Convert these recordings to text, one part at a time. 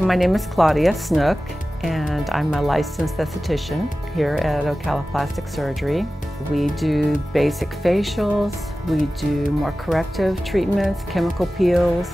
My name is Claudia Snook and I'm a licensed esthetician here at Ocala Plastic Surgery. We do basic facials, we do more corrective treatments, chemical peels,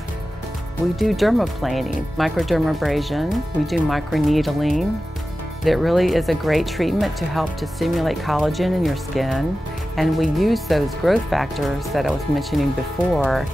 we do dermaplaning, microdermabrasion, we do microneedling. It really is a great treatment to help to stimulate collagen in your skin and we use those growth factors that I was mentioning before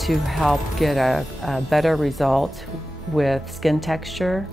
to help get a, a better result with skin texture.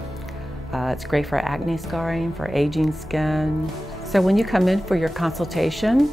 Uh, it's great for acne scarring, for aging skin. So when you come in for your consultation,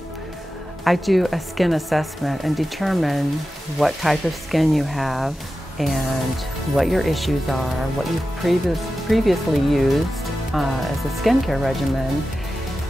I do a skin assessment and determine what type of skin you have and what your issues are, what you've previous, previously used uh, as a skincare regimen,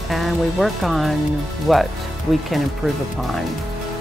and we work on what we can improve upon,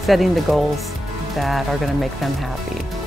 setting the goals that are going to make them happy.